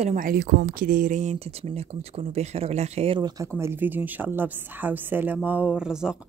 السلام عليكم. كي دايرين تنتمنىكم تكونوا بخير وعلى خير. ولقاكم هذا الفيديو إن شاء الله بالصحة والسلامة والرزق.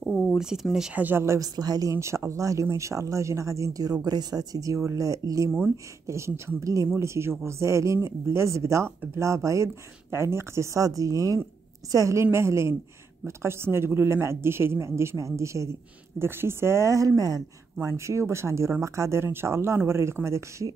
واللي تيتمنى شي حاجة الله يوصلها ليه إن شاء الله. اليوم إن شاء الله جينا غادي نديرو كريسات ديال الليمون. اللي عجنتهم بالليمون اللي تيجيو غزالين بلا زبدة بلا بيض. يعني اقتصاديين ساهلين ماهلين. ما تبقاش تسنى تقولوا لا ما عنديش هذه ما عنديش ما عنديش هذه داكشي ساهل مال وغنمشيو باش غنديروا المقادير إن شاء الله. نوري لكم هذاك الشيء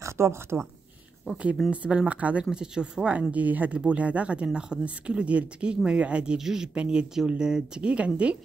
خطوة بخطوة. أوكي بالنسبة للمقادير كما تشوفوا عندي هذا ال bol هذا غادي ناخذ نص كيلو ديال الدقيق ما يعادل جوج زلافات ديال الدقيق عندي.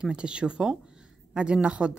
كما تشوفوا غادي ناخذ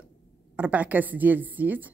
ربع كاس ديال الزيت.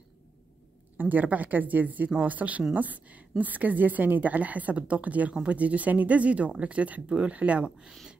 عندي ربع كاس ديال الزيت ما وصلش النص. نص كاس ديال سنيدة على حسب الذوق ديالكم. بغيت تزيدوا سنيدة زيدوا الا كنتو تحبوا الحلاوة.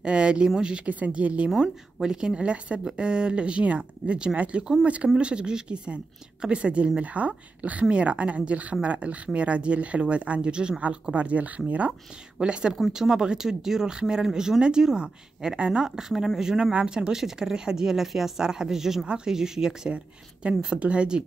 آه الليمون جوج كيسان ديال الليمون ولكن على حسب آه العجينة. إلا تجمعات لكم ما تكملوش هذوك جوج كيسان. قبيصة ديال الملحة الخميرة. أنا عندي الخمرة الخميرة ديال الحلوة عندي جوج معالق كبار ديال الخميرة. وعلى حسابكم نتوما بغيتو ديروا الخميرة المعجونة ديروها. غير أنا الخميرة المعجونة ما تنبغيش ديك الريحه ديالها فيها الصراحة باش جوج معالق يجيو شوية كثير تنفضل هذه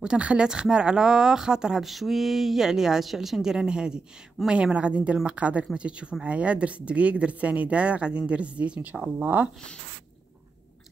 وتنخليها تخمر على خاطرها بشوية عليها. هادشي علاش ندير أنا هادي؟ المهم أنا غادي ندير المقادير كما تشوفوا معايا. درت الدقيق درت سنيدة غادي ندير الزيت إن شاء الله.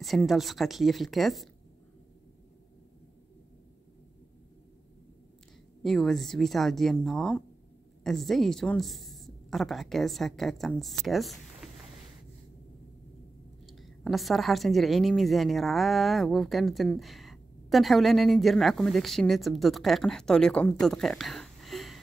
سنيدة لصقات ليا في الكاس. أيوا الزويتة ديالنا. الزيتون ربع كاس هكاك حتى نص كاس. أنا الصراحة تندير عيني ميزاني راه. هو كانت تنحاول انني ندير معكم هذاك الشيء نيت بالدقيق نحطو لكم الدقيق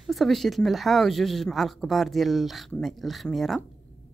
وصافي شوية الملحه وجوج معالق كبار ديال الخميرة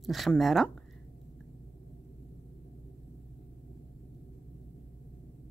الخمارة.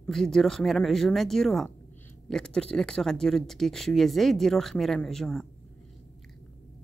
بغيتو ديروا خميرة معجونة ديروها. إلا كنتو إلا كنتو غديروا الدقيق شوية زايد ديروا الخميرة المعجونة.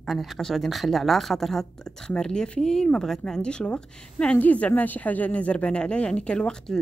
أنا لحقاش غادي نخلي على خاطرها تخمر ليا فين؟ ما بغات ما عنديش الوقت. ما عنديش زعما شي حاجة اللي زربانة عليها يعني كان الوقت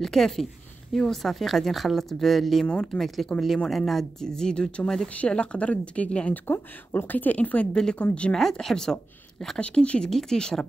الكافي. ايوا صافي غادي نخلط بالليمون. كما قلت لكم الليمون انها تزيدوا نتوما داكشي على قدر الدقيق اللي عندكم. ولقيتها إن فوا تبان لكم تجمعات حبسوا لحقاش كاين شي دقيق تيشرب.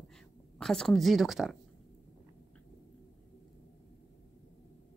خاصكم تزيدوا أكثر.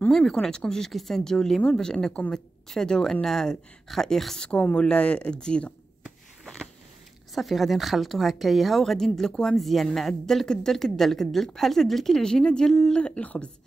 المهم يكون عندكم جوج كيسان ديال الليمون باش أنكم تفادوا أن يخصكم ولا تزيدوا صافي غادي نخلطو هكايا وغادي ندلكوها مزيان. مع الدلك الدلك الدلك. الدلك بحال تدلكي العجينة ديال الخبز.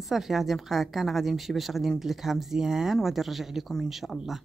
صافي غادي نبقى هكا أنا غادي نمشي باش غادي ندلكها مزيان وغادي نرجع لكم إن شاء الله.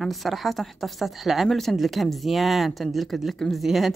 أنا الصراحة تنحطها في سطح العمل وتندلكها مزيان تندلك دلك مزيان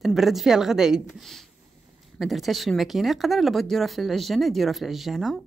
تنبرد فيها الغداء ما درتهاش في الماكينة يقدر الا بغيت ديروها في العجانة ديروها في العجانة.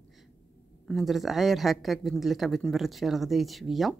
أنا درت عير هكاك بغيت ندلكها بغيت نبرد فيها الغدايد شوية.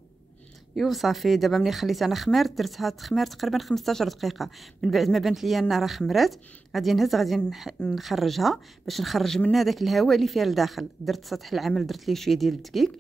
يو صافي دابا ملي خليت أنا خمرت درتها تخمر تقريبا 15 دقيقة. من بعد ما بانت ليا النار خمرات غادي نهز غادي نخرجها باش نخرج منها داك الهواء اللي فيها لداخل. درت سطح العمل درت ليه شوية ديال الدقيق.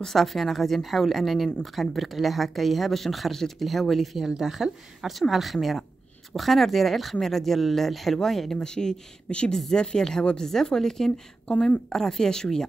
وصافي أنا غادي نحاول أنني نبقى نبرك عليها هكايا باش نخرج ديك الهواء اللي فيها لداخل. عرفتوا مع الخميرة. واخا أنا دايره على الخميره ديال الحلوه يعني ماشي ماشي بزاف فيها الهواء بزاف ولكن كوميم راه فيها شوية.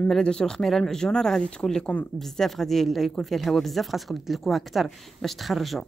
اما الا درتو الخميره المعجونه راه غادي تكون لكم بزاف غادي يكون فيها الهواء بزاف خاصكم تدلكوها أكثر باش تخرجوا.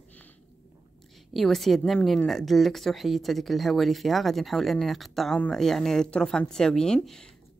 ايوا سيدنا منين دلكت وحيدت هذيك الهواء اللي فيها غادي نحاول انني نقطعهم يعني طروفه متساويين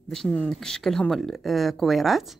باش نشكلهم الكويرات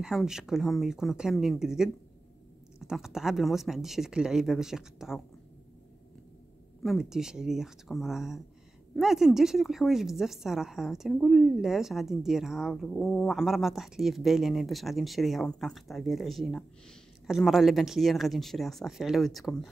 تنحاول نشكلهم يكونوا كاملين قد قد. تنقطعها بالموس ما عنديش هذيك اللعيبة باش يقطعوا. ما مديوش عليا اختكم راه. ما تنديرش هذوك الحوايج بزاف الصراحة. تنقول لاش غادي نديرها؟ وعمرها ما طاحت ليا في بالي أنا باش غادي نشريها ونبقى نقطع بها العجينة. هاد المرة اللي بانت ليا غادي نشريها صافي على ودكم.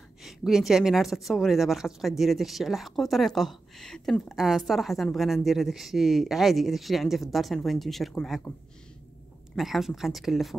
قولي أنت أمينة تصوري دابا خاصك تبقى ديري داكشي على حقه وطريقه. آه، صراحة تنبغينا ندير هذاكشي عادي داكشي اللي عندي في الدار تنبغي نشاركو معاكم. ما نحاولش نبقى نتكلف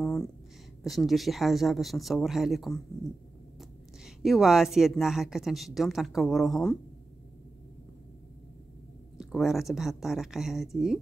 باش ندير شي حاجة باش نصورها لكم. إيوا سيدنا هكا تنشدهم تنكوروهم. كويرات بهاد الطريقة هذه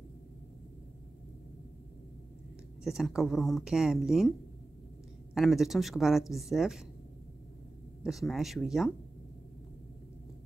تنكورهم كاملين. أنا ما درتهمش كبارات بزاف. درت معاه شوية.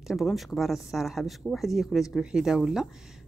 تنبغيهمش كبارات الصراحة باش كل واحد ياكل ديك الوحيده ولا.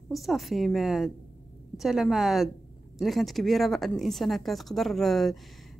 وصافي ما انت لما إلا كانت كبيرة الإنسان هكا تقدر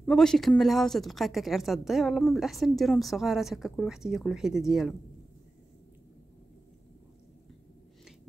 ما بغاش يكملها وتتبقى هكاك عير تضيع ولا من الاحسن نديرهم صغارات هكا كل واحد ياكل وحيده ديالو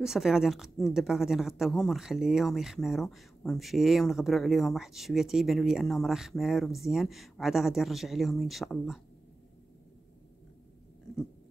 وصافي غادي دابا غادي نغطيوهم ونخليهم يخمروا ونمشي ونغبروا عليهم واحد شوية تيبانوا لي أنهم راه خمار ومزيان وعاد غادي نرجع عليهم إن شاء الله.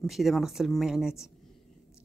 نمشي دابا نغسل الماعنات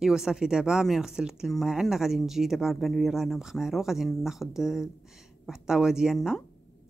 ايوا صافي دابا ملي غسلت الماعن غادي نجي دابا لي رانا مخمارو غادي ناخذ واحد الطاوة ديالنا.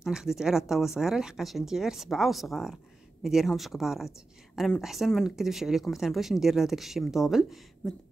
أنا خديت غير الطاوة صغيرة لحقاش عندي غير سبعة وصغار ما ديرهمش كبارات. أنا من الأحسن ما نكذبش عليكم ما تنبغيش ندير داك الشيء مدوبل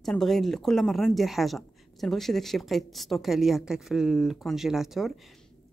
تنبغي كل مرة ندير حاجة. ما تنبغيش داك الشيء بقى يتستوكا ليا هكاك في ال congélateur.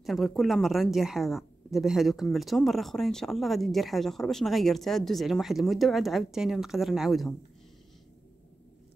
تنبغي كل مرة ندير حاجة. دابا هادو كملتهم مرة أخرى إن شاء الله غادي ندير حاجة أخرى باش نغير تا دوز عليهم واحد المدة وعاد عاود ثاني نقدر نعاودهم.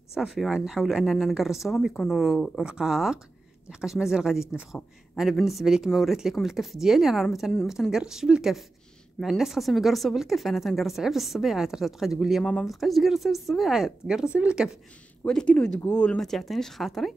صافي وعاد نحاولوا أننا نقرصوهم يكونوا رقاق لحقاش مازال غادي يتنفخوا. أنا بالنسبة لي كما وريت لكم الكف ديالي أنا ما تنقرصش بالكف. مع الناس خاصهم يقرصوا بالكف أنا تنقرص غير بالصبيعات تبقى تقول لي ماما ما تبقاش تقرصي بالصبيعات قرصي بالكف. ولكن وتقول ما تعطينيش خاطري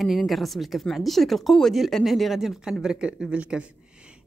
انني نقرص بالكف. ما عنديش ديك القوة ديال أنني غادي نبقى نبرك بالكف.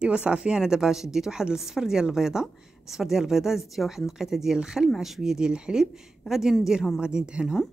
إيوا صافي أنا دابا شديت واحد الصفر ديال البيضة. الصفر ديال البيضة زدت فيها واحد النقيطة ديال الخل مع شوية ديال الحليب. غادي نديرهم غادي ندهنهم.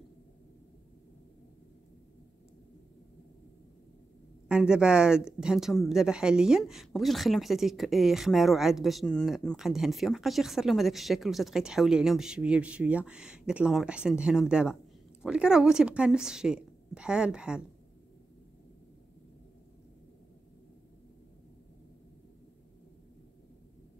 أنا دابا دهنتهم دابا حاليا. ما بغيتش نخليهم حتى يخمروا عاد باش نبقى ندهن فيهم. حقاش يخسر لهم هذاك الشكل وتتبقاي تحاولي عليهم بشوية بشوية. قلت اللهم الاحسن ندهنهم دابا. ولكن راه هو تيبقى نفس الشيء. بحال بحال.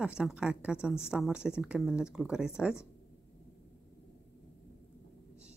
صافي تنبقى هكا تنستمر حتى تنكمل هاد الكريسات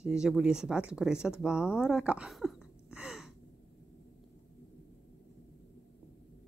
جابوا لي سبعة الكريسات باركه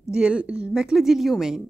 ديال الماكلة ديال اليومين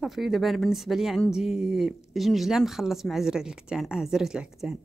صافي دابا بالنسبة لي عندي جنجلان مخلط مع زرع الكتان. آه زرعة الكتان.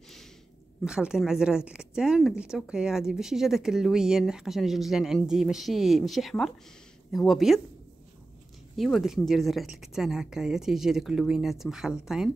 مخلطين مع زرعة الكتان. قلت أوكي غادي باش يجي داك اللوين لحقاش أنا جنجلان عندي ماشي ماشي حمر هو بيض. أيوا قلت ندير زرعة الكتان هكايا. تيجي داك اللوينات مخلطين.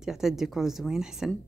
تيعطي الديكور زوين حسن.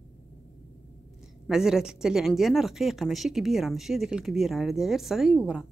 مع زرعة الكتان اللي عندي أنا رقيقة ماشي كبيرة ماشي ديك الكبيرة هذه غير صغيرة.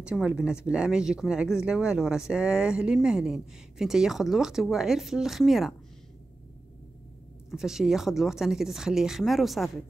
هانتوما البنات بلا ما يجيكم العكز لا والو راه ساهلين مهلين فين تياخذ الوقت هو غير في الخميرة. فاش ياخذ الوقت انك تخليه يخمر وصافي.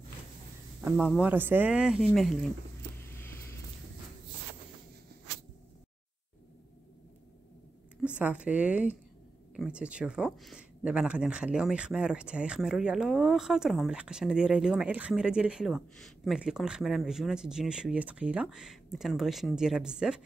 اما راه ساهلين مهلين صافي كما تشوفوا. دابا أنا غادي نخليهم يخمروا حتى يخمروا لي على خاطرهم لحقاش أنا دايرة لهم غير الخميرة ديال الحلوة. كما قلت لكم الخميرة المعجونه تجيني شوية ثقيلة ما تنبغيش نديرها بزاف.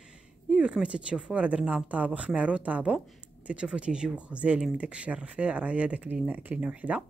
أيوا كما تتشوفوا راه درناهم طابو خمروا طابو. تتشوفوا تيجيو غزالين من داكشي الرفيع راه هي داك لينا كلينا وحدة.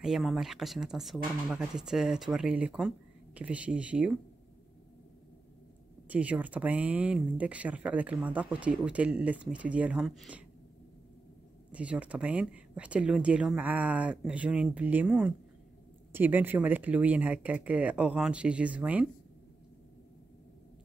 هيا ماما لحقاش أنا تنصور. ماما غادي توري لكم كيفاش يجيو. تيجيو رطبين من داكشي الرفيع وداك المذاق وتي سميتو ديالهم تيجيو رطبين وحتى اللون ديالهم مع معجونين بالليمون. تيبان فيهم هذاك اللوين هكاك orange يجي زوين.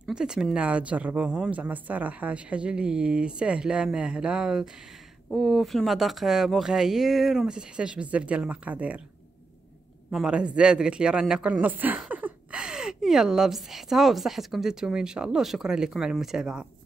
نتمنى تجربوهم. زعما الصراحة شي حاجة اللي سهله ماهلة. وفي المذاق مغاير وما تحتاج بزاف ديال المقادير. ماما راه زاد قالت لي راه ناكل نص. يلا بصحتها وبصحتكم نتوما إن شاء الله. وشكرا لكم على المتابعة.